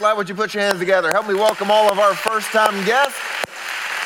Slide, would you put your hands together? Help me welcome all of our first time guests,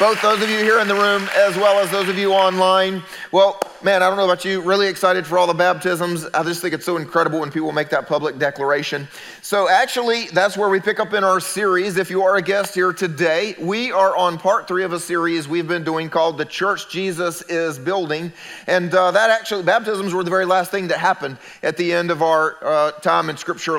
both those of you here in the room as well as those of you online. Well, man, I don't know about you, really excited for all the baptisms. I just think it's so incredible when people make that public declaration. So, actually, that's where we pick up in our series. If you are a guest here today, we are on part three of a series we've been doing called The Church Jesus is Building. And uh, that actually, baptisms were the very last thing that happened at the end of our uh, time in Scripture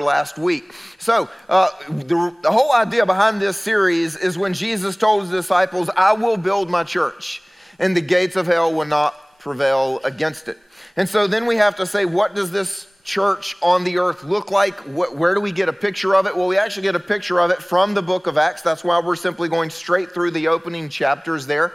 last week. So, uh, the, the whole idea behind this series is when Jesus told his disciples, I will build my church, and the gates of hell will not prevail against it. And so then we have to say, what does this church on the earth look like? Where do we get a picture of it? Well, we actually get a picture of it from the book of Acts. That's why we're simply going straight through the opening chapters there.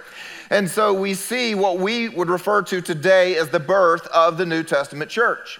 And so we see what we would refer to today as the birth of the New Testament church.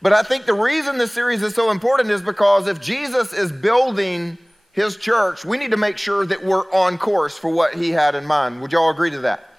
But I think the reason this series is so important is because if Jesus is building his church, we need to make sure that we're on course for what he had in mind. Would y'all agree to that?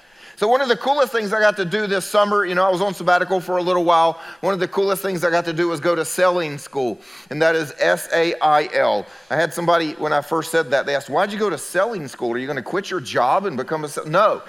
So, one of the coolest things I got to do this summer, you know, I was on sabbatical for a little while. One of the coolest things I got to do was go to selling school, and that is S A I L. I had somebody, when I first said that, they asked, Why'd you go to selling school? Are you going to quit your job and become a. No.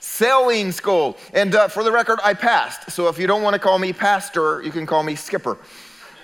selling school. And uh, for the record, I passed. So if you don't want to call me pastor, you can call me skipper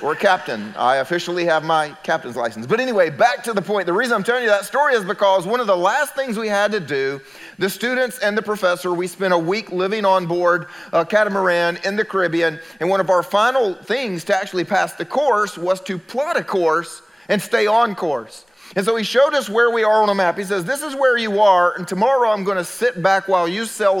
or captain. I officially have my captain's license. But anyway, back to the point. The reason I'm telling you that story is because one of the last things we had to do, the students and the professor, we spent a week living on board a catamaran in the Caribbean. And one of our final things to actually pass the course was to plot a course and stay on course. And so he showed us where we are on a map. He says, This is where you are, and tomorrow I'm going to sit back while you sail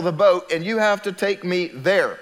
the boat, and you have to take me there.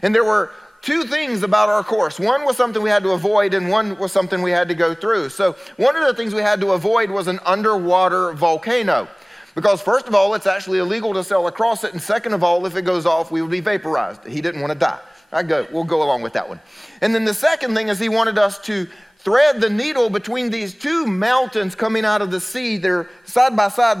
And there were two things about our course. One was something we had to avoid, and one was something we had to go through. So, one of the things we had to avoid was an underwater volcano. Because, first of all, it's actually illegal to sail across it, and second of all, if it goes off, we would be vaporized. He didn't want to die. I go, we'll go along with that one. And then the second thing is he wanted us to thread the needle between these two mountains coming out of the sea. They're side by side,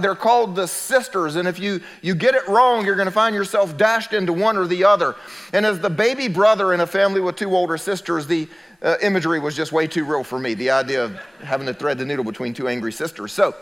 they're called the sisters. And if you, you get it wrong, you're going to find yourself dashed into one or the other. And as the baby brother in a family with two older sisters, the uh, imagery was just way too real for me. The idea of having to thread the needle between two angry sisters. So,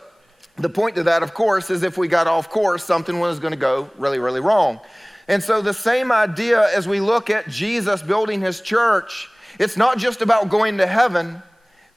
the point to that, of course, is if we got off course, something was going to go really, really wrong. And so, the same idea as we look at Jesus building his church, it's not just about going to heaven,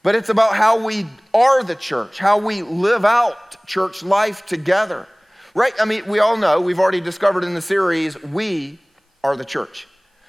but it's about how we are the church, how we live out church life together. Right? I mean, we all know, we've already discovered in the series, we are the church.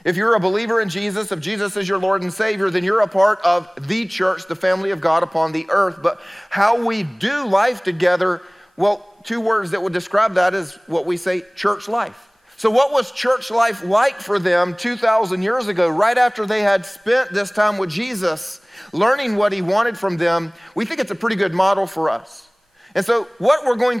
If you're a believer in Jesus, if Jesus is your Lord and Savior, then you're a part of the church, the family of God upon the earth. But how we do life together, well, two words that would describe that is what we say church life. So, what was church life like for them 2,000 years ago, right after they had spent this time with Jesus? Learning what he wanted from them, we think it's a pretty good model for us. And so what we're going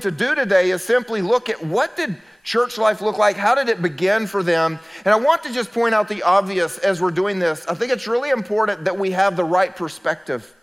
to do today is simply look at what did church life look like? How did it begin for them? And I want to just point out the obvious as we're doing this. I think it's really important that we have the right perspective.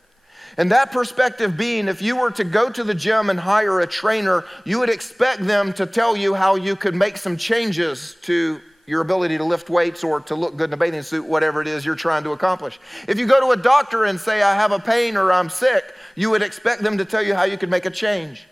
And that perspective being, if you were to go to the gym and hire a trainer, you would expect them to tell you how you could make some changes to your ability to lift weights or to look good in a bathing suit, whatever it is you're trying to accomplish. If you go to a doctor and say, I have a pain or I'm sick, you would expect them to tell you how you could make a change.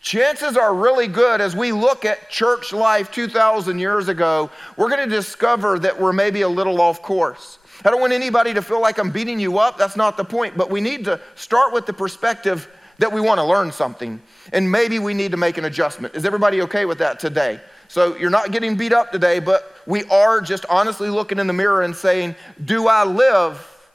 Chances are really good as we look at church life 2,000 years ago, we're going to discover that we're maybe a little off course. I don't want anybody to feel like I'm beating you up. That's not the point. But we need to start with the perspective that we want to learn something. And maybe we need to make an adjustment. Is everybody okay with that today? So you're not getting beat up today, but we are just honestly looking in the mirror and saying, Do I live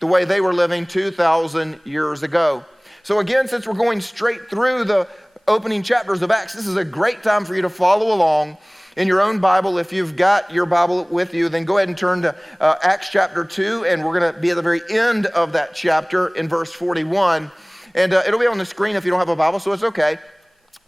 the way they were living 2,000 years ago? So, again, since we're going straight through the opening chapters of Acts, this is a great time for you to follow along in your own Bible. If you've got your Bible with you, then go ahead and turn to uh, Acts chapter 2, and we're going to be at the very end of that chapter in verse 41. And uh, it'll be on the screen if you don't have a Bible, so it's okay.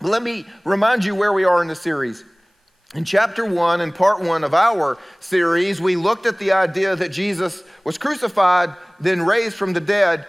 But let me remind you where we are in the series. In chapter one and part one of our series, we looked at the idea that Jesus was crucified, then raised from the dead,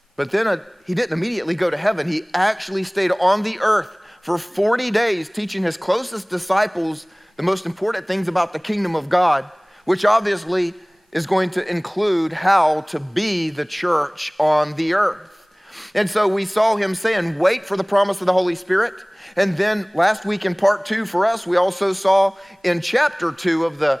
but then uh, he didn't immediately go to heaven. He actually stayed on the earth for 40 days, teaching his closest disciples the most important things about the kingdom of God, which obviously is going to include how to be the church on the earth. And so we saw him saying, Wait for the promise of the Holy Spirit. And then last week in part two for us, we also saw in chapter two of the,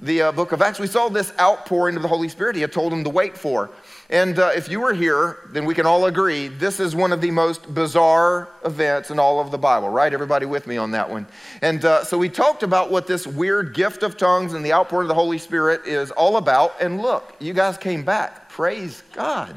the uh, book of Acts, we saw this outpouring of the Holy Spirit he had told him to wait for. And uh, if you were here, then we can all agree this is one of the most bizarre events in all of the Bible, right? Everybody with me on that one. And uh, so we talked about what this weird gift of tongues and the outpouring of the Holy Spirit is all about. And look, you guys came back. Praise God.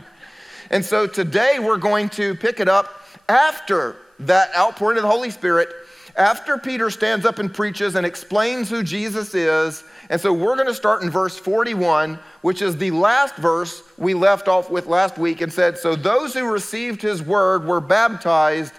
And so today we're going to pick it up after that outpouring of the Holy Spirit, after Peter stands up and preaches and explains who Jesus is and so we're going to start in verse 41, which is the last verse we left off with last week and said, So those who received his word were baptized,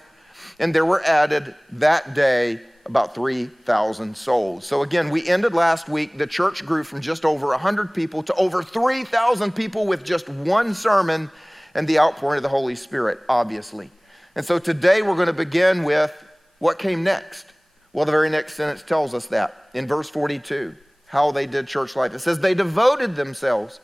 and there were added that day about 3,000 souls. So again, we ended last week. The church grew from just over 100 people to over 3,000 people with just one sermon and the outpouring of the Holy Spirit, obviously. And so today we're going to begin with what came next. Well, the very next sentence tells us that in verse 42 how they did church life. It says they devoted themselves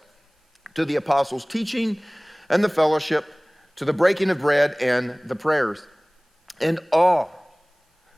to the apostles' teaching and the fellowship, to the breaking of bread and the prayers. And awe.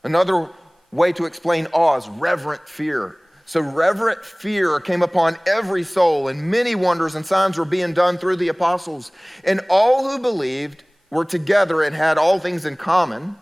Another way to explain awe is reverent fear. So, reverent fear came upon every soul, and many wonders and signs were being done through the apostles. And all who believed were together and had all things in common.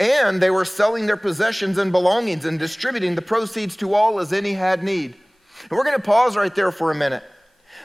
And they were selling their possessions and belongings and distributing the proceeds to all as any had need. And we're going to pause right there for a minute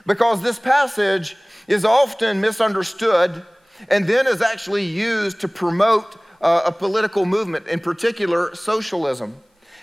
because this passage is often misunderstood and then is actually used to promote uh, a political movement, in particular, socialism.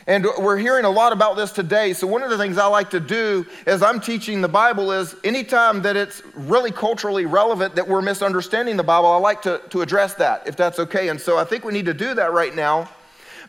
And we're hearing a lot about this today. So, one of the things I like to do as I'm teaching the Bible is anytime that it's really culturally relevant that we're misunderstanding the Bible, I like to, to address that, if that's okay. And so, I think we need to do that right now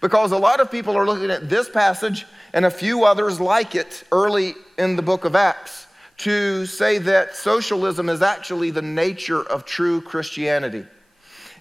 because a lot of people are looking at this passage and a few others like it early in the book of Acts to say that socialism is actually the nature of true Christianity.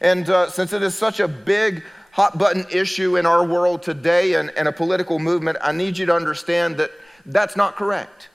And uh, since it is such a big hot button issue in our world today and, and a political movement, I need you to understand that that's not correct.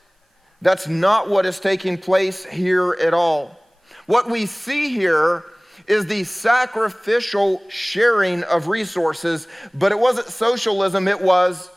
That's not what is taking place here at all. What we see here is the sacrificial sharing of resources, but it wasn't socialism, it was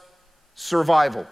survival.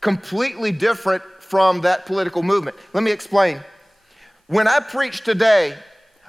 Completely different from that political movement. Let me explain. When I preach today,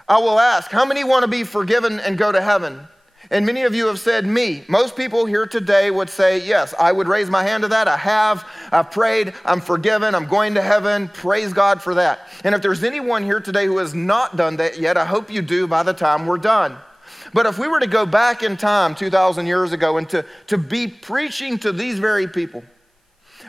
I will ask, How many want to be forgiven and go to heaven? And many of you have said me. Most people here today would say, Yes, I would raise my hand to that. I have. I've prayed. I'm forgiven. I'm going to heaven. Praise God for that. And if there's anyone here today who has not done that yet, I hope you do by the time we're done. But if we were to go back in time 2,000 years ago and to, to be preaching to these very people,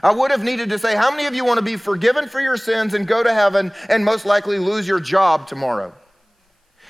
I would have needed to say, How many of you want to be forgiven for your sins and go to heaven and most likely lose your job tomorrow?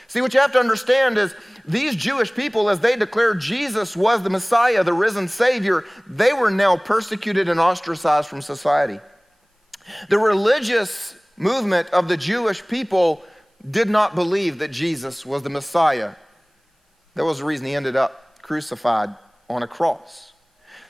See, what you have to understand is these Jewish people, as they declared Jesus was the Messiah, the risen Savior, they were now persecuted and ostracized from society. The religious movement of the Jewish people did not believe that Jesus was the Messiah. That was the reason he ended up crucified on a cross.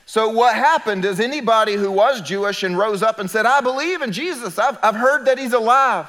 So, what happened is anybody who was Jewish and rose up and said, I believe in Jesus, I've, I've heard that he's alive.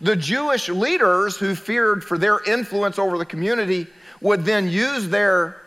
The Jewish leaders who feared for their influence over the community would then use their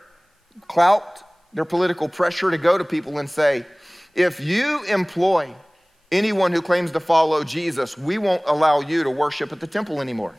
clout, their political pressure to go to people and say, if you employ anyone who claims to follow Jesus, we won't allow you to worship at the temple anymore.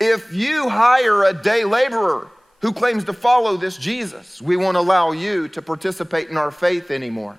If you hire a day laborer who claims to follow this Jesus, we won't allow you to participate in our faith anymore.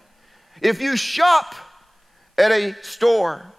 If you shop at a store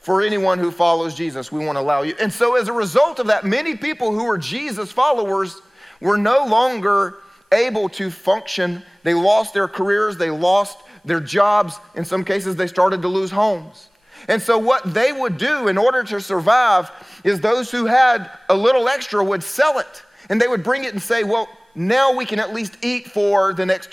for anyone who follows Jesus. We won't allow you. And so, as a result of that, many people who were Jesus followers were no longer able to function. They lost their careers, they lost their jobs. In some cases, they started to lose homes. And so, what they would do in order to survive is those who had a little extra would sell it and they would bring it and say, Well, now we can at least eat for the next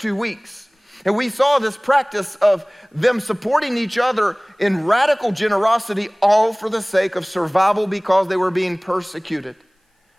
two weeks. And we saw this practice of them supporting each other in radical generosity, all for the sake of survival because they were being persecuted.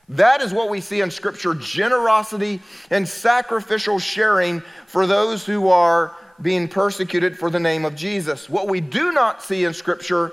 That is what we see in Scripture generosity and sacrificial sharing for those who are being persecuted for the name of Jesus. What we do not see in Scripture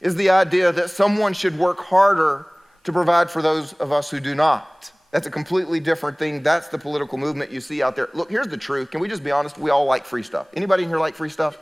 is the idea that someone should work harder to provide for those of us who do not. That's a completely different thing. That's the political movement you see out there. Look, here's the truth. Can we just be honest? We all like free stuff. Anybody in here like free stuff?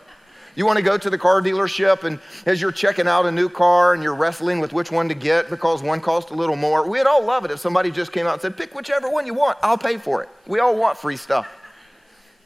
You want to go to the car dealership, and as you're checking out a new car and you're wrestling with which one to get because one costs a little more, we'd all love it if somebody just came out and said, Pick whichever one you want, I'll pay for it. We all want free stuff.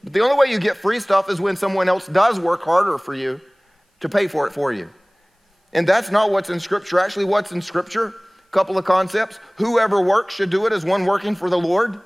But the only way you get free stuff is when someone else does work harder for you to pay for it for you. And that's not what's in Scripture. Actually, what's in Scripture? Couple of concepts. Whoever works should do it as one working for the Lord.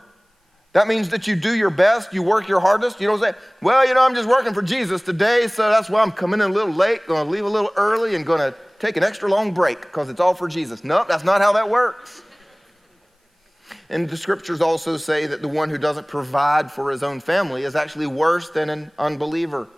That means that you do your best, you work your hardest. You don't say, well, you know, I'm just working for Jesus today, so that's why I'm coming in a little late, to leave a little early, and to take an extra long break because it's all for Jesus. No, nope, that's not how that works. And the scriptures also say that the one who doesn't provide for his own family is actually worse than an unbeliever.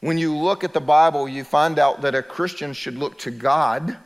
When you look at the Bible, you find out that a Christian should look to God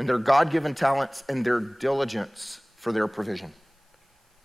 and their God given talents and their diligence for their provision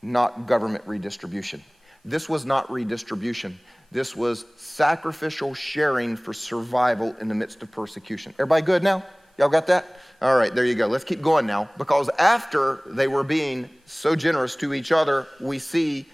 not government redistribution. This was not redistribution. This was sacrificial sharing for survival in the midst of persecution. Everybody good now? Y'all got that? All right, there you go. Let's keep going now. Because after they were being so generous to each other, we see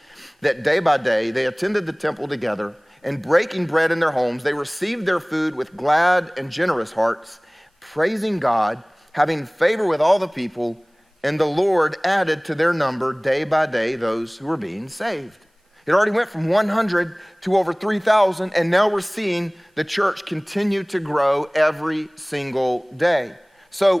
that day by day they attended the temple together and breaking bread in their homes, they received their food with glad and generous hearts, praising God, having favor with all the people and the Lord added to their number day by day those who were being saved. It already went from 100 to over 3,000, and now we're seeing the church continue to grow every single day. So,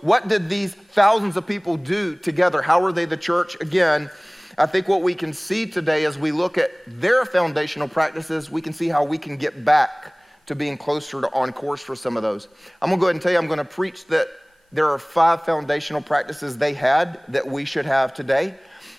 what did these thousands of people do together? How were they the church? Again, I think what we can see today as we look at their foundational practices, we can see how we can get back to being closer to on course for some of those. I'm gonna go ahead and tell you, I'm gonna preach that there are five foundational practices they had that we should have today.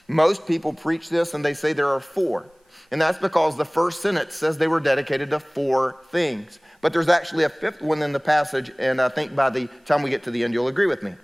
Most people preach this and they say there are four. And that's because the first sentence says they were dedicated to four things. But there's actually a fifth one in the passage, and I think by the time we get to the end, you'll agree with me.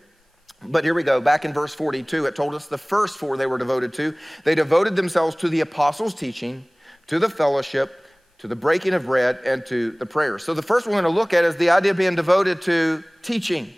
But here we go. Back in verse 42, it told us the first four they were devoted to. They devoted themselves to the apostles' teaching, to the fellowship, to the breaking of bread, and to the prayers. So the first one we're going to look at is the idea of being devoted to teaching.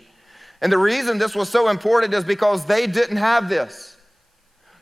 And the reason this was so important is because they didn't have this.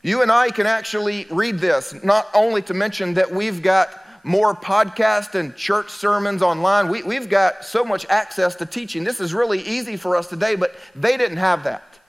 You and I can actually read this, not only to mention that we've got more podcasts and church sermons online. We, have got so much access to teaching. This is really easy for us today, but they didn't have that.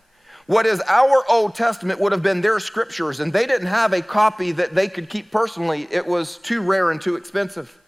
What is our Old Testament would have been their scriptures, and they didn't have a copy that they could keep personally. It was too rare and too expensive.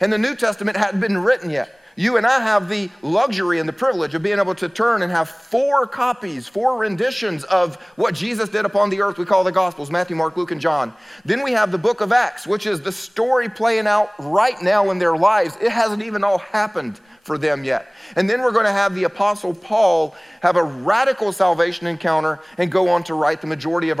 And the New Testament hadn't been written yet. You and I have the luxury and the privilege of being able to turn and have four copies, four renditions of what Jesus did upon the earth. We call the Gospels Matthew, Mark, Luke, and John. Then we have the book of Acts, which is the story playing out right now in their lives. It hasn't even all happened for them yet. And then we're going to have the Apostle Paul have a radical salvation encounter and go on to write the majority of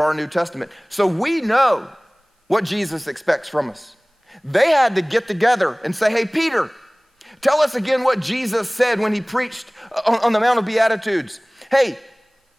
our New Testament. So we know what Jesus expects from us. They had to get together and say, hey, Peter, Tell us again what Jesus said when he preached on, on the Mount of Beatitudes. Hey,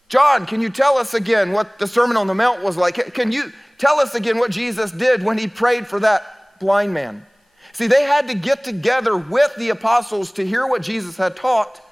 John, can you tell us again what the Sermon on the Mount was like? Can you tell us again what Jesus did when he prayed for that blind man? See, they had to get together with the apostles to hear what Jesus had taught.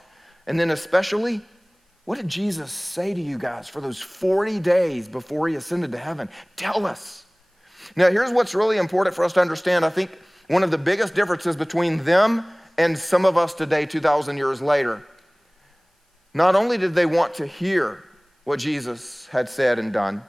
And then, especially, what did Jesus say to you guys for those 40 days before he ascended to heaven? Tell us. Now, here's what's really important for us to understand. I think one of the biggest differences between them and some of us today, 2,000 years later, not only did they want to hear what Jesus had said and done,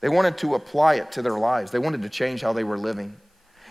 they wanted to apply it to their lives. They wanted to change how they were living.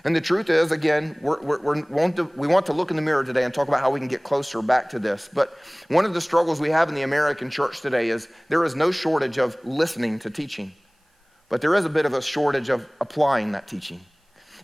And the truth is, again, we're, we're, we're want to, we want to look in the mirror today and talk about how we can get closer back to this. But one of the struggles we have in the American church today is there is no shortage of listening to teaching, but there is a bit of a shortage of applying that teaching.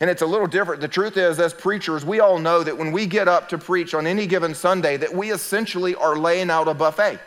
And it's a little different. The truth is, as preachers, we all know that when we get up to preach on any given Sunday, that we essentially are laying out a buffet.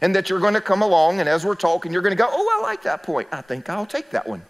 And that you're going to come along, and as we're talking, you're going to go, Oh, I like that point. I think I'll take that one.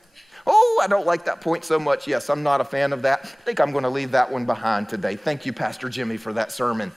Oh, I don't like that point so much. Yes, I'm not a fan of that. I think I'm going to leave that one behind today. Thank you, Pastor Jimmy, for that sermon.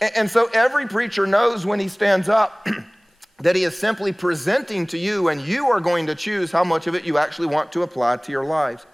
And, so every preacher knows when he stands up that he is simply presenting to you, and you are going to choose how much of it you actually want to apply to your lives.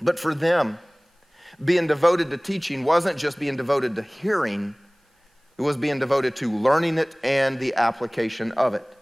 But for them, being devoted to teaching wasn't just being devoted to hearing, it was being devoted to learning it and the application of it.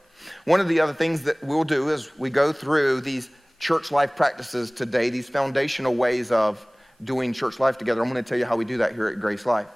One of the other things that we'll do is we go through these church life practices today, these foundational ways of doing church life together. I'm going to tell you how we do that here at GraceLife.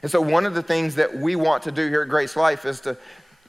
And so, one of the things that we want to do here at GraceLife is to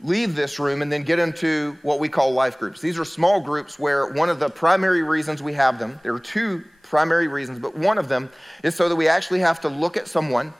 leave this room and then get into what we call life groups. These are small groups where one of the primary reasons we have them, there are two primary reasons, but one of them is so that we actually have to look at someone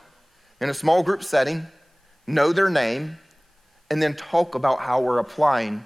in a small group setting, know their name, and then talk about how we're applying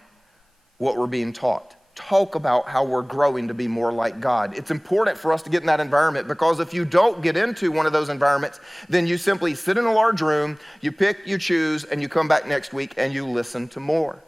what we're being taught talk about how we're growing to be more like God. It's important for us to get in that environment because if you don't get into one of those environments, then you simply sit in a large room, you pick, you choose, and you come back next week and you listen to more.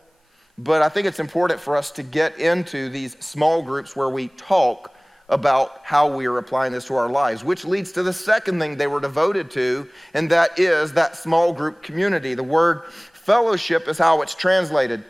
But I think it's important for us to get into these small groups where we talk about how we are applying this to our lives, which leads to the second thing they were devoted to, and that is that small group community. The word fellowship is how it's translated.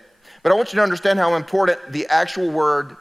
But I want you to understand how important the actual word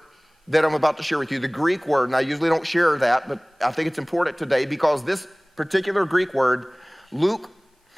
that I'm about to share with you, the Greek word, and I usually don't share that, but I think it's important today because this particular Greek word, Luke,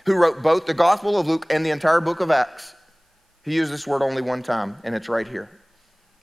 who wrote both the Gospel of Luke and the entire book of Acts, he used this word only one time, and it's right here.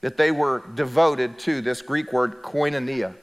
That they were devoted to this Greek word, koinonia.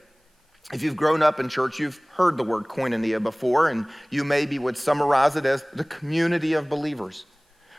If you've grown up in church, you've heard the word koinonia before, and you maybe would summarize it as the community of believers.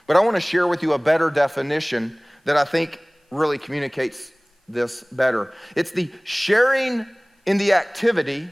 But I want to share with you a better definition that I think really communicates this better. It's the sharing in the activity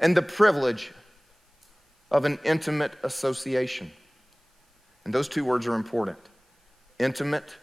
and the privilege of an intimate association. And those two words are important intimate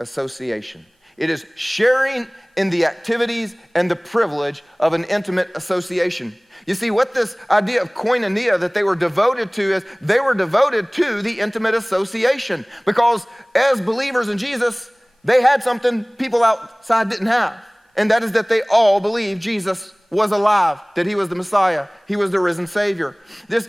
association. It is sharing in the activities and the privilege of an intimate association. You see, what this idea of koinonia that they were devoted to is they were devoted to the intimate association because as believers in Jesus, they had something people outside didn't have. And that is that they all believed Jesus was alive, that he was the Messiah, he was the risen Savior. This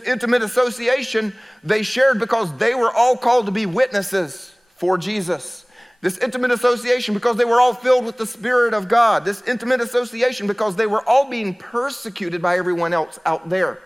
intimate association they shared because they were all called to be witnesses for Jesus. This intimate association because they were all filled with the Spirit of God. This intimate association because they were all being persecuted by everyone else out there.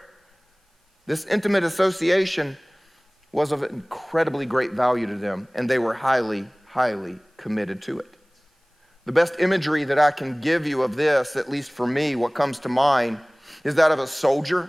This intimate association was of incredibly great value to them, and they were highly, highly committed to it. The best imagery that I can give you of this, at least for me, what comes to mind, is that of a soldier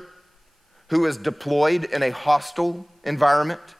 who is deployed in a hostile environment,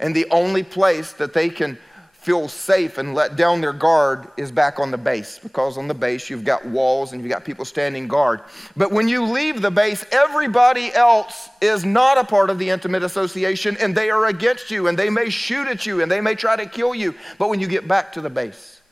and the only place that they can feel safe and let down their guard is back on the base because on the base you've got walls and you've got people standing guard. But when you leave the base, everybody else is not a part of the intimate association and they are against you and they may shoot at you and they may try to kill you. But when you get back to the base,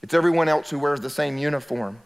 it's everyone else who wears the same uniform.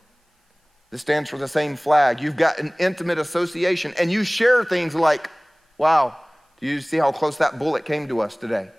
That stands for the same flag. You've got an intimate association and you share things like, wow, do you see how close that bullet came to us today?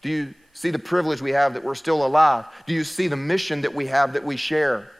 Do you see the privilege we have that we're still alive? Do you see the mission that we have that we share?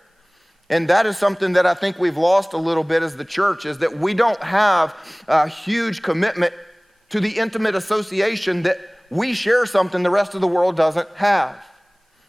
And that is something that I think we've lost a little bit as the church is that we don't have a huge commitment to the intimate association that we share something the rest of the world doesn't have.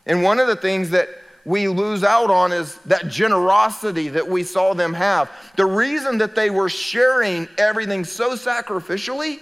And one of the things that we lose out on is that generosity that we saw them have. The reason that they were sharing everything so sacrificially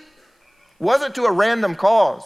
wasn't to a random cause.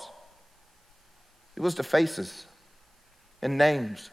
It was to faces and names.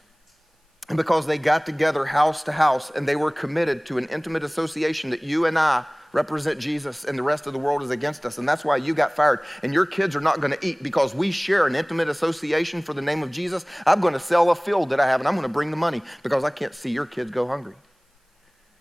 And because they got together house to house and they were committed to an intimate association that you and I represent Jesus and the rest of the world is against us. And that's why you got fired. And your kids are not going to eat because we share an intimate association for the name of Jesus. I'm going to sell a field that I have and I'm going to bring the money because I can't see your kids go hungry.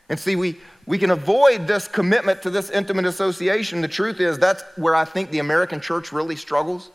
And see, we, we can avoid this commitment to this intimate association. The truth is, that's where I think the American church really struggles.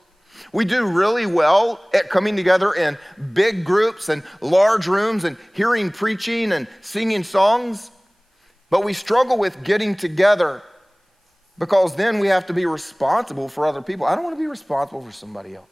We do really well at coming together in big groups and large rooms and hearing preaching and singing songs, but we struggle with getting together because then we have to be responsible for other people. I don't want to be responsible for somebody else.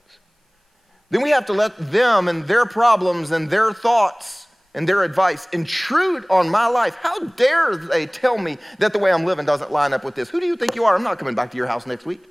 Then we have to let them and their problems and their thoughts and their advice intrude on my life. How dare they tell me that the way I'm living doesn't line up with this? Who do you think you are? I'm not coming back to your house next week.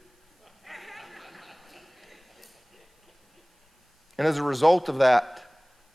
And as a result of that,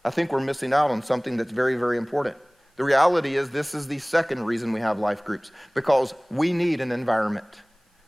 I think we're missing out on something that's very, very important. The reality is, this is the second reason we have life groups because we need an environment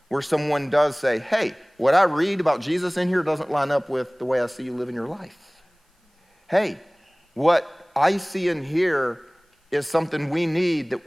where someone does say, Hey, what I read about Jesus in here doesn't line up with the way I see you living your life. hey, what I see in here is something we need. That,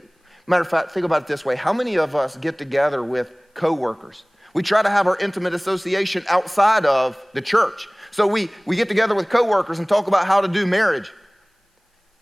matter of fact, think about it this way how many of us get together with coworkers? We try to have our intimate association outside of the church. So we, we get together with coworkers and talk about how to do marriage.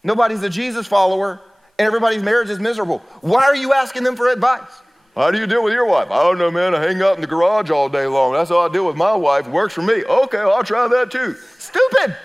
Nobody's a Jesus follower, and everybody's marriage is miserable. Why are you asking them for advice? How do you deal with your wife? I don't know, man. I hang out in the garage all day long. That's how I deal with my wife. Works for me. Okay, I'll try that too. Stupid.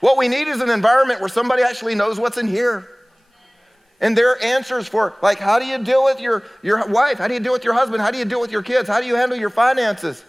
what we need is an environment where somebody actually knows what's in here. And their answers for, like, how do you deal with your, your wife? How do you deal with your husband? How do you deal with your kids? How do you handle your finances?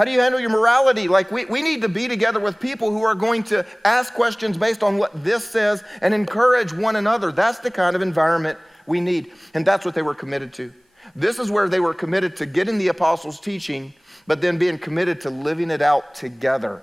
How do you handle your morality? Like, we, we need to be together with people who are going to ask questions based on what this says and encourage one another. That's the kind of environment we need. And that's what they were committed to. This is where they were committed to getting the apostles' teaching, but then being committed to living it out together.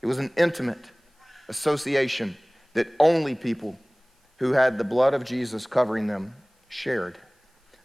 It was an intimate association that only people who had the blood of Jesus covering them shared.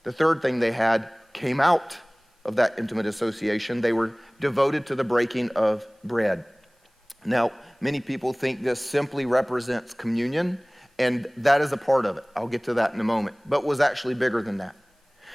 The third thing they had came out of that intimate association. They were devoted to the breaking of bread. Now, many people think this simply represents communion, and that is a part of it. I'll get to that in a moment, but was actually bigger than that.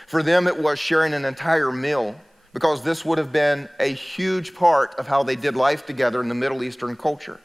For them, it was sharing an entire meal because this would have been a huge part of how they did life together in the Middle Eastern culture.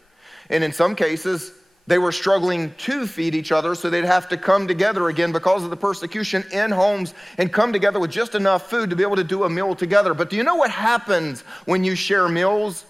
And in some cases, they were struggling to feed each other, so they'd have to come together again because of the persecution in homes and come together with just enough food to be able to do a meal together. But do you know what happens when you share meals?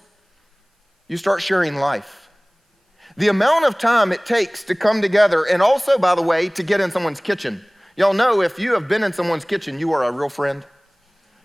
You start sharing life. The amount of time it takes to come together, and also, by the way, to get in someone's kitchen. Y'all know if you have been in someone's kitchen, you are a real friend.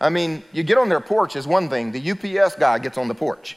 I mean, you get on their porch is one thing, the UPS guy gets on the porch.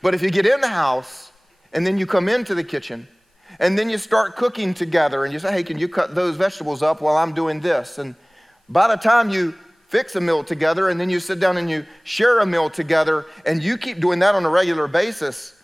But if you get in the house, and then you come into the kitchen and then you start cooking together and you say, hey, can you cut those vegetables up while I'm doing this? And by the time you fix a meal together and then you sit down and you share a meal together and you keep doing that on a regular basis,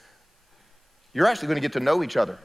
you're actually going to get to know each other.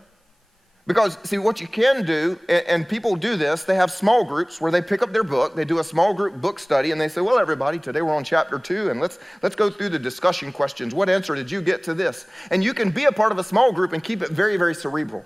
Because, see, what you can do, and people do this, they have small groups where they pick up their book, they do a small group book study, and they say, Well, everybody, today we're on chapter two, and let's, let's go through the discussion questions. What answer did you get to this? And you can be a part of a small group and keep it very, very cerebral.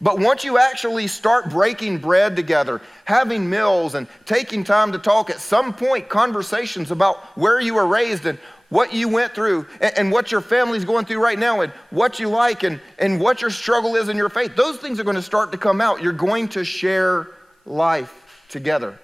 But once you actually start breaking bread together, having meals, and taking time to talk, at some point, conversations about where you were raised and what you went through and, and, what your family's going through right now and what you like and, and what your struggle is in your faith, those things are going to start to come out. You're going to share life together.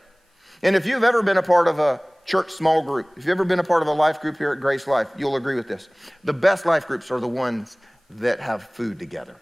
And if you've ever been a part of a church small group, if you've ever been a part of a life group here at GraceLife, you'll agree with this. The best life groups are the ones that have food together,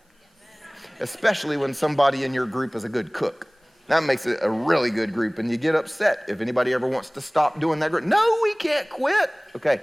especially when somebody in your group is a good cook. That makes it a really good group, and you get upset if anybody ever wants to stop doing that group. No, we can't quit. Okay,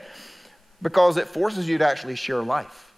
because it forces you to actually share life.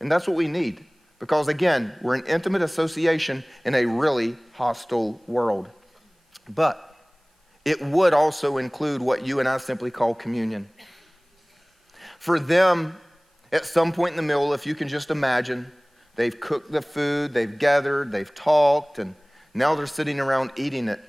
And that's what we need. Because again, we're an intimate association in a really hostile world. But it would also include what you and I simply call communion. For them, at some point in the meal, if you can just imagine, they've cooked the food, they've gathered, they've talked, and now they're sitting around eating it.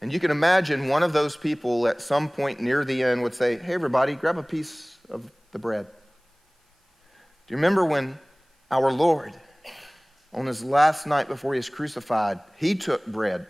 And you can imagine one of those people at some point near the end would say, Hey, everybody, grab a piece of the bread. Do you remember when our Lord, on his last night before he was crucified, he took bread?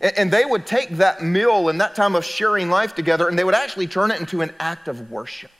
And they would take that meal and that time of sharing life together and they would actually turn it into an act of worship.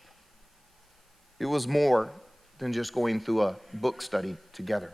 It was more than just going through a book study together.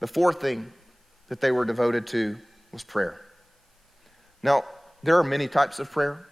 The fourth thing that they were devoted to was prayer. Now, there are many types of prayer.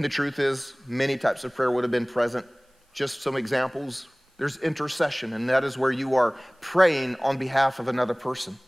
And the truth is, many types of prayer would have been present. Just some examples. There's intercession, and that is where you are praying on behalf of another person.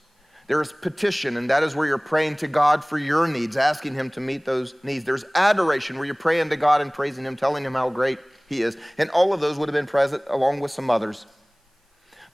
There's petition, and that is where you're praying to God for your needs, asking Him to meet those needs. There's adoration, where you're praying to God and praising Him, telling Him how great He is. And all of those would have been present along with some others.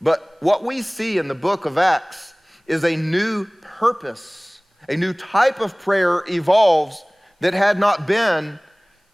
But what we see in the book of Acts is a new purpose, a new type of prayer evolves that had not been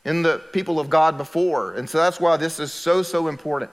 in the people of God before. And so that's why this is so, so important.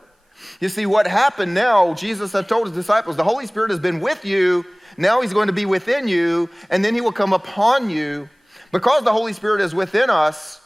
You see, what happened now, Jesus had told his disciples, the Holy Spirit has been with you, now he's going to be within you, and then he will come upon you. Because the Holy Spirit is within us,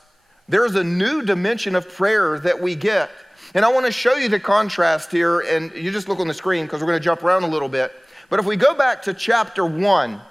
there's a new dimension of prayer that we get. And I want to show you the contrast here, and you just look on the screen because we're going to jump around a little bit. But if we go back to chapter 1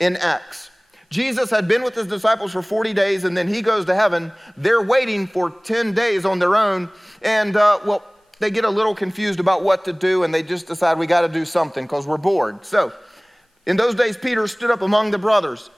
in Acts, Jesus had been with his disciples for 40 days and then he goes to heaven. They're waiting for 10 days on their own. And, uh, well, they get a little confused about what to do and they just decide we got to do something because we're bored. So, in those days, Peter stood up among the brothers.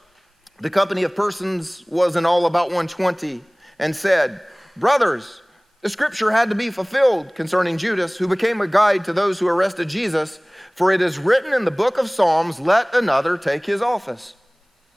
The company of persons was in all about 120 and said, Brothers, the scripture had to be fulfilled concerning Judas, who became a guide to those who arrested Jesus. For it is written in the book of Psalms, let another take his office.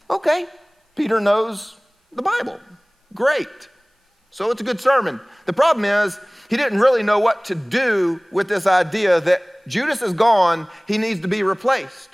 Okay, Peter knows the Bible. Great. So it's a good sermon. The problem is, he didn't really know what to do with this idea that Judas is gone, he needs to be replaced.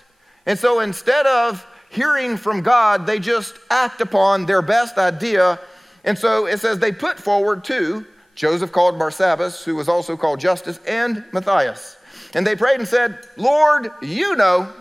And so instead of hearing from God, they just act upon their best idea. And so it says they put forward two Joseph called Barsabbas, who was also called Justus, and Matthias. And they prayed and said, Lord, you know,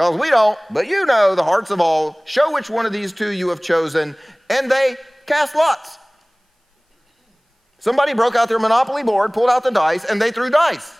because we don't, but you know the hearts of all. Show which one of these two you have chosen. And they cast lots. Somebody broke out their Monopoly board, pulled out the dice, and they threw dice.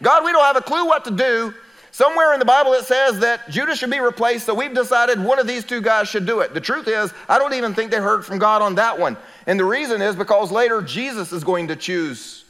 God, we don't have a clue what to do. Somewhere in the Bible it says that Judas should be replaced, so we've decided one of these two guys should do it. The truth is, I don't even think they heard from God on that one. And the reason is because later Jesus is going to choose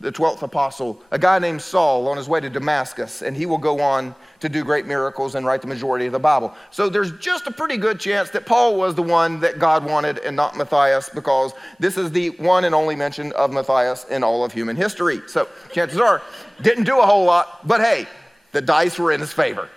the 12th apostle, a guy named Saul, on his way to Damascus, and he will go on to do great miracles and write the majority of the Bible. So there's just a pretty good chance that Paul was the one that God wanted and not Matthias, because this is the one and only mention of Matthias in all of human history. So chances are, didn't do a whole lot, but hey, the dice were in his favor.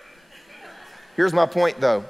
Here's my point though.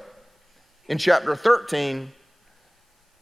In chapter 13,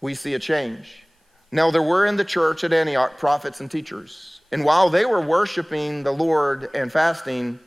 we see a change. Now, there were in the church at Antioch prophets and teachers. And while they were worshiping the Lord and fasting,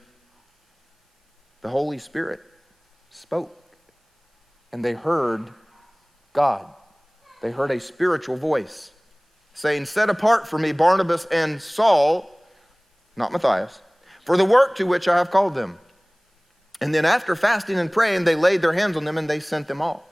the Holy Spirit spoke. And they heard God. They heard a spiritual voice saying, Set apart for me Barnabas and Saul, not Matthias, for the work to which I have called them. And then after fasting and praying, they laid their hands on them and they sent them off.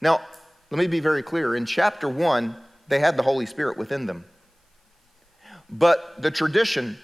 Now, let me be very clear. In chapter 1, they had the Holy Spirit within them. But the tradition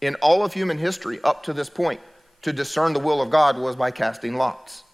in all of human history up to this point to discern the will of God was by casting lots.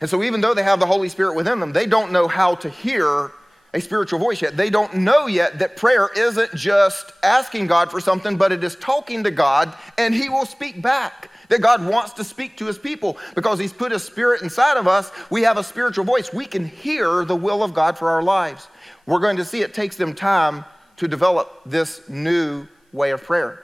And so, even though they have the Holy Spirit within them, they don't know how to hear a spiritual voice yet. They don't know yet that prayer isn't just asking God for something, but it is talking to God and He will speak back. That God wants to speak to His people because He's put His Spirit inside of us. We have a spiritual voice. We can hear the will of God for our lives. We're going to see it takes them time to develop this new way of prayer.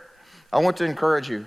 I want to encourage you.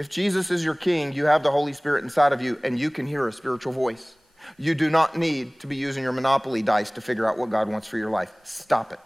If Jesus is your king, you have the Holy Spirit inside of you, and you can hear a spiritual voice. You do not need to be using your monopoly dice to figure out what God wants for your life. Stop it.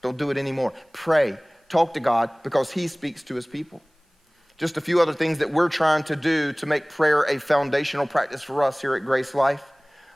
Don't do it anymore. Pray. Talk to God because He speaks to His people. Just a few other things that we're trying to do to make prayer a foundational practice for us here at GraceLife.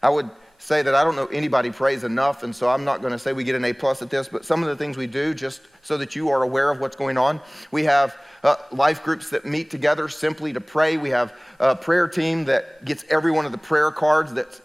I would say that I don't know anybody prays enough, and so I'm not going to say we get an A plus at this, but some of the things we do just so that you are aware of what's going on. We have uh, life groups that meet together simply to pray. We have a prayer team that gets every one of the prayer cards that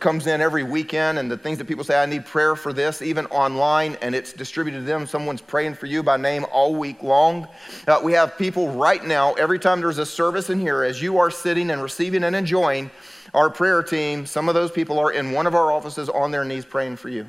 comes in every weekend and the things that people say i need prayer for this even online and it's distributed to them someone's praying for you by name all week long uh, we have people right now every time there's a service in here as you are sitting and receiving and enjoying our prayer team, some of those people are in one of our offices on their knees praying for you.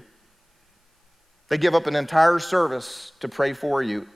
They give up an entire service to pray for you.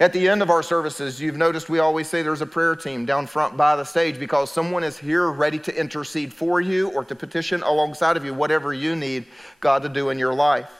At the end of our services, you've noticed we always say there's a prayer team down front by the stage because someone is here ready to intercede for you or to petition alongside of you whatever you need God to do in your life.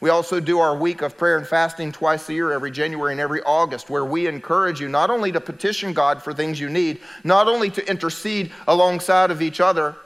We also do our week of prayer and fasting twice a year, every January and every August, where we encourage you not only to petition God for things you need, not only to intercede alongside of each other,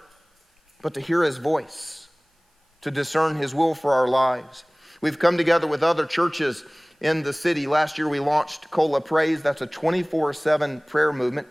but to hear his voice, to discern his will for our lives. We've come together with other churches in the city. Last year we launched Cola Praise. That's a 24 7 prayer movement.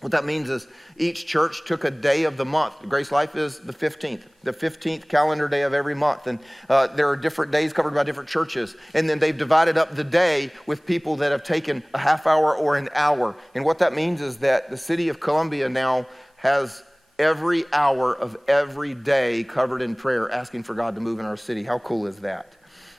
What that means is each church took a day of the month. GraceLife is the 15th, the 15th calendar day of every month. And uh, there are different days covered by different churches. And then they've divided up the day with people that have taken a half hour or an hour. And what that means is that the city of Columbia now has every hour of every day covered in prayer, asking for God to move in our city. How cool is that?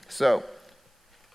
So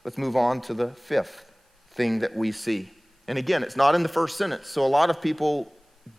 let's move on to the fifth thing that we see. And again, it's not in the first sentence, so a lot of people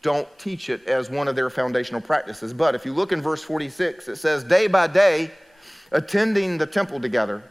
don't teach it as one of their foundational practices. But if you look in verse 46, it says, day by day, attending the temple together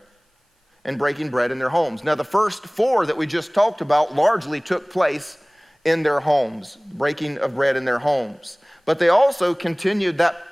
and breaking bread in their homes. Now, the first four that we just talked about largely took place in their homes, breaking of bread in their homes. But they also continued that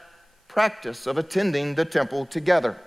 practice of attending the temple together.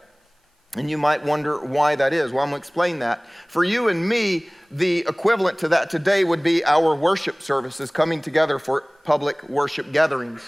And you might wonder why that is. Well, I'm going to explain that. For you and me, the equivalent to that today would be our worship services coming together for public worship gatherings.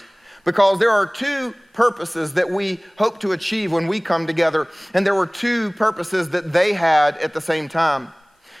Because there are two purposes that we hope to achieve when we come together, and there were two purposes that they had at the same time.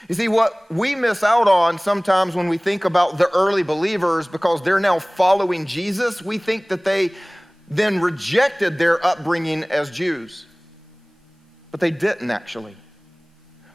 You see, what we miss out on sometimes when we think about the early believers, because they're now following Jesus, we think that they then rejected their upbringing as Jews. But they didn't actually.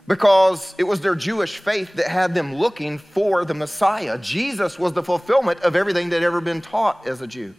Because it was their Jewish faith that had them looking for the Messiah. Jesus was the fulfillment of everything had ever been taught as a Jew.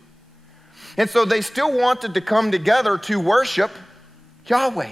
And so they still wanted to come together to worship Yahweh.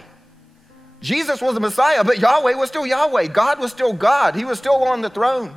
Jesus was the Messiah, but Yahweh was still Yahweh. God was still God. He was still on the throne.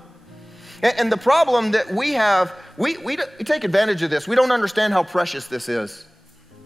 And, and the problem that we have, we, we, we take advantage of this. We don't understand how precious this is.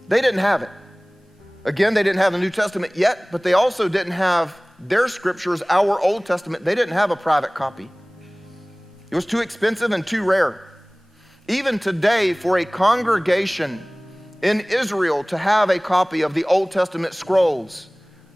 They didn't have it. Again, they didn't have the New Testament yet, but they also didn't have their scriptures, our Old Testament. They didn't have a private copy. It was too expensive and too rare. Even today, for a congregation in Israel to have a copy of the Old Testament scrolls,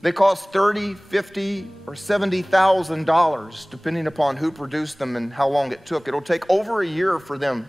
they cost thirty, fifty, or seventy thousand dollars, depending upon who produced them and how long it took. It'll take over a year for them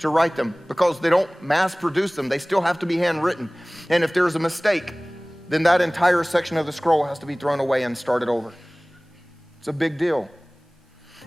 to write them because they don't mass produce them. They still have to be handwritten. And if there's a mistake, then that entire section of the scroll has to be thrown away and started over. It's a big deal.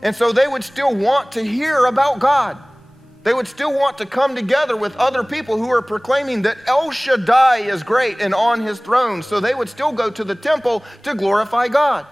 And so they would still want to hear about God. They would still want to come together with other people who are proclaiming that El Shaddai is great and on his throne. So they would still go to the temple to glorify God.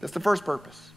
That's the first purpose.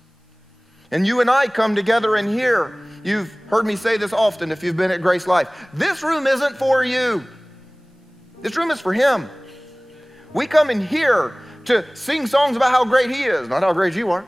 And you and I come together and here. You've heard me say this often if you've been at GraceLife. This room isn't for you, this room is for Him. We come in here to sing songs about how great He is, not how great you are.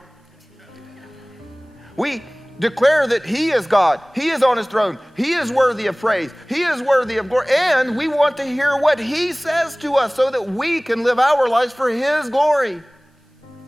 We declare that He is God. He is on His throne. He is worthy of praise. He is worthy of glory. And we want to hear what He says to us so that we can live our lives for His glory.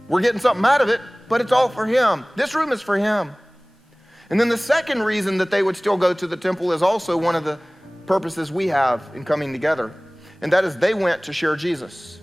We're getting something out of it, but it's all for Him. This room is for Him. And then the second reason that they would still go to the temple is also one of the purposes we have in coming together, and that is they went to share Jesus.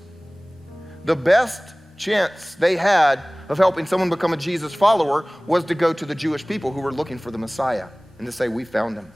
The best chance they had of helping someone become a Jesus follower was to go to the Jewish people who were looking for the Messiah and to say, We found him.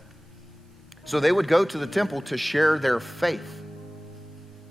So they would go to the temple to share their faith.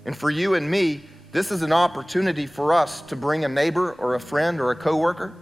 And for you and me, this is an opportunity for us to bring a neighbor or a friend or a coworker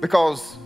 because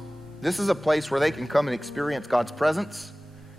this is a place where they can come and experience God's presence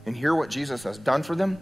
and hear what Jesus has done for them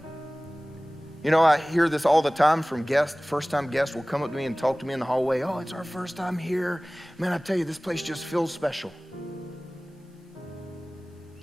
you know, I hear this all the time from guests. First time guests will come up to me and talk to me in the hallway. Oh, it's our first time here. Man, I tell you, this place just feels special.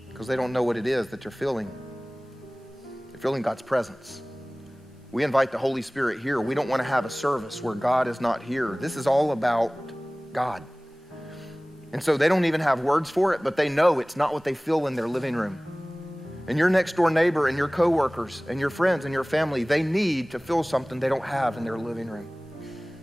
Because they don't know what it is that they're feeling. They're feeling God's presence. We invite the Holy Spirit here. We don't want to have a service where God is not here. This is all about God. And so they don't even have words for it, but they know it's not what they feel in their living room. And your next door neighbor and your coworkers and your friends and your family, they need to feel something they don't have in their living room.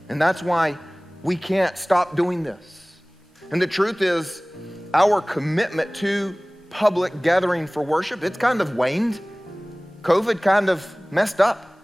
And that's why we can't stop doing this. And the truth is, our commitment to public gathering for worship, it's kind of waned. COVID kind of messed up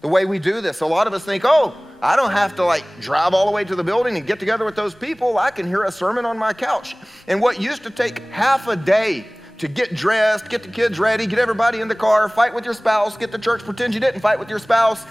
the way we do this. A lot of us think, oh, I don't have to like drive all the way to the building and get together with those people. I can hear a sermon on my couch. And what used to take half a day to get dressed, get the kids ready, get everybody in the car, fight with your spouse, get to church, pretend you didn't fight with your spouse,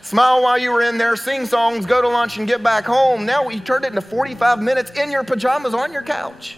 smile while you were in there, sing songs, go to lunch, and get back home. Now we turned it into 45 minutes in your pajamas on your couch.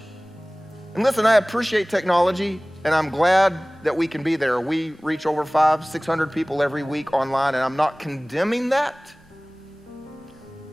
And listen, I appreciate technology, and I'm glad that we can be there. We reach over five, 600 people every week online, and I'm not condemning that.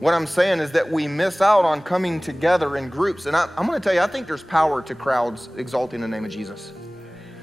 What I'm saying is that we miss out on coming together in groups. And I, am going to tell you, I think there's power to crowds exalting the name of Jesus.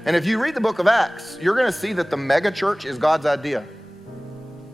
And if you read the book of Acts, you're going to see that the mega church is God's idea.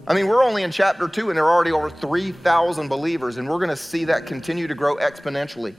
I mean, we're only in chapter two, and there are already over 3,000 believers, and we're going to see that continue to grow exponentially.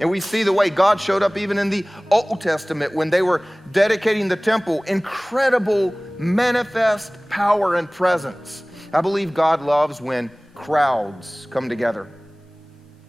And we see the way God showed up even in the Old Testament when they were dedicating the temple. Incredible manifest power and presence. I believe God loves when crowds come together.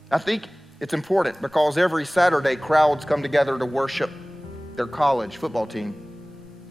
I think it's important because every Saturday, crowds come together to worship their college football team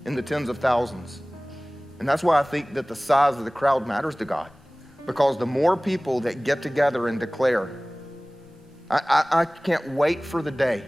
in the tens of thousands. And that's why I think that the size of the crowd matters to God. Because the more people that get together and declare, I, I, I can't wait for the day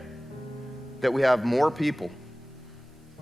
that we have more people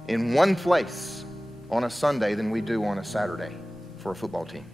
in one place on a Sunday than we do on a Saturday for a football team.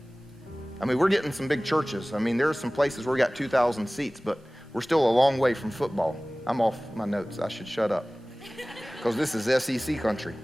I mean, we're getting some big churches. I mean, there are some places where we got 2,000 seats, but we're still a long way from football. I'm off my notes. I should shut up because this is SEC country.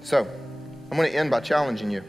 So, I'm going to end by challenging you.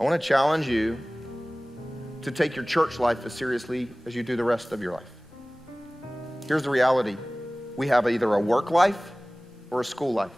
I want to challenge you to take your church life as seriously as you do the rest of your life. Here's the reality we have either a work life or a school life.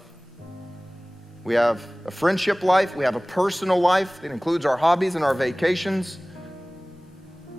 We have a friendship life, we have a personal life that includes our hobbies and our vacations.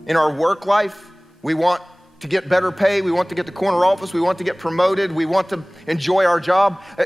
In our work life, we want to get better pay, we want to get the corner office, we want to get promoted, we want to enjoy our job. Uh,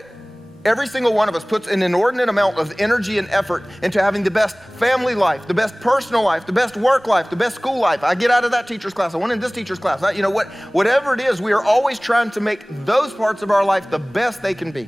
every single one of us puts an inordinate amount of energy and effort into having the best family life, the best personal life, the best work life, the best school life. I get out of that teacher's class, I went in this teacher's class. I, you know what? Whatever it is, we are always trying to make those parts of our life the best they can be.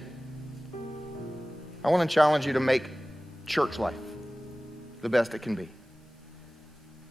I want to challenge you to make church life the best it can be.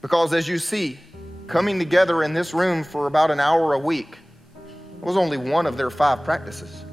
Because as you see, coming together in this room for about an hour a week was only one of their five practices.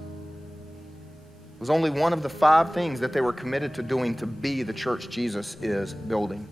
It was only one of the five things that they were committed to doing to be the church Jesus is building.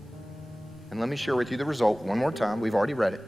And let me share with you the result one more time. We've already read it,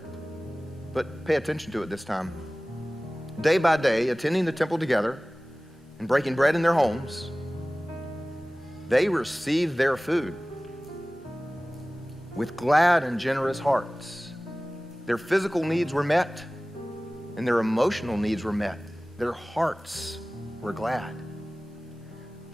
but pay attention to it this time. Day by day, attending the temple together and breaking bread in their homes, they received their food with glad and generous hearts. Their physical needs were met, and their emotional needs were met. Their hearts were glad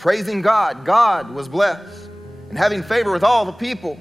praising God. God was blessed and having favor with all the people.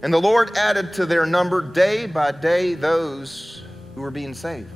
And the Lord added to their number day by day those who were being saved.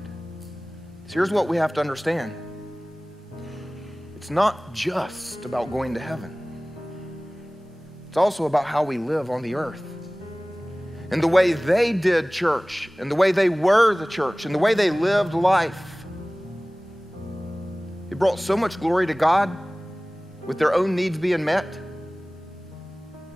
So here's what we have to understand it's not just about going to heaven, it's also about how we live on the earth. And the way they did church, and the way they were the church, and the way they lived life. It brought so much glory to God with their own needs being met,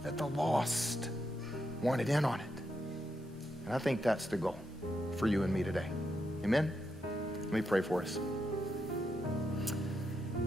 that the lost wanted in on it. And I think that's the goal for you and me today. Amen? Let me pray for us.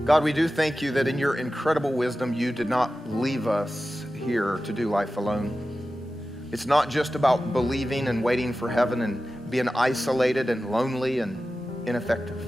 God, we do thank you that in your incredible wisdom, you did not leave us here to do life alone. It's not just about believing and waiting for heaven and being isolated and lonely and ineffective.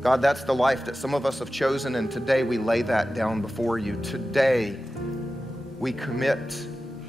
God, that's the life that some of us have chosen, and today we lay that down before you. Today, we commit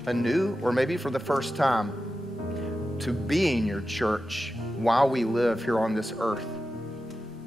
anew, or maybe for the first time, to being your church while we live here on this earth.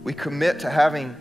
We commit to having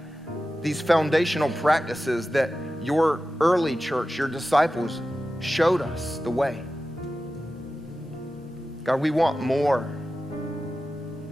these foundational practices that your early church, your disciples, showed us the way. God, we want more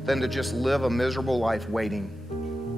than to just live a miserable life waiting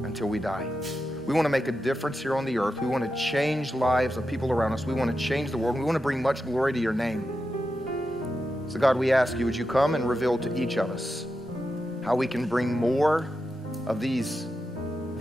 until we die. We want to make a difference here on the earth. We want to change lives of people around us. We want to change the world. We want to bring much glory to your name. So, God, we ask you, would you come and reveal to each of us how we can bring more of these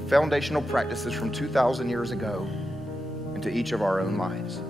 foundational practices from 2,000 years ago into each of our own lives?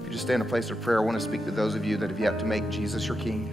If you just stay in a place of prayer, I want to speak to those of you that have yet to make Jesus your King.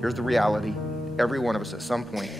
Here's the reality every one of us at some point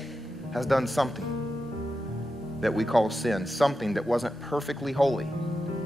has done something that we call sin, something that wasn't perfectly holy.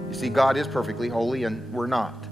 You see, God is perfectly holy and we're not.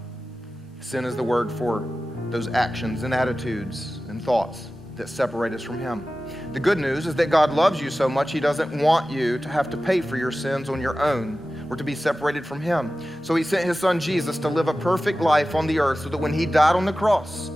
Sin is the word for those actions and attitudes and thoughts that separate us from Him. The good news is that God loves you so much, He doesn't want you to have to pay for your sins on your own or to be separated from Him. So He sent His Son Jesus to live a perfect life on the earth so that when He died on the cross,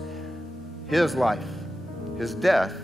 His life, His death,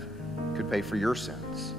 could pay for your sins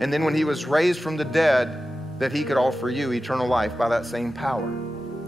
and then when he was raised from the dead, that he could offer you eternal life by that same power.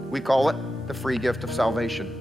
We call it the free gift of salvation.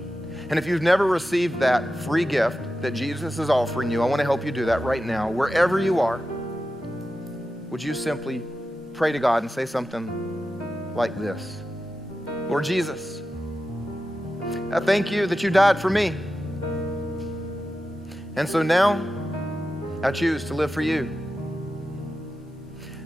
And if you've never received that free gift that Jesus is offering you, I want to help you do that right now. Wherever you are, would you simply pray to God and say something like this Lord Jesus, I thank you that you died for me. And so now I choose to live for you.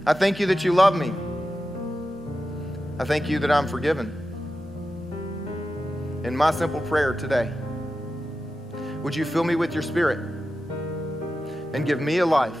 I thank you that you love me. I thank you that I'm forgiven. In my simple prayer today, would you fill me with your spirit and give me a life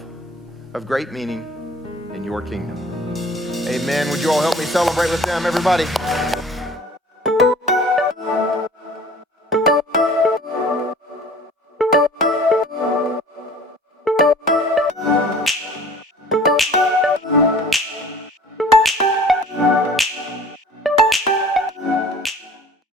of great meaning in your kingdom? Amen. Would you all help me celebrate with them, everybody?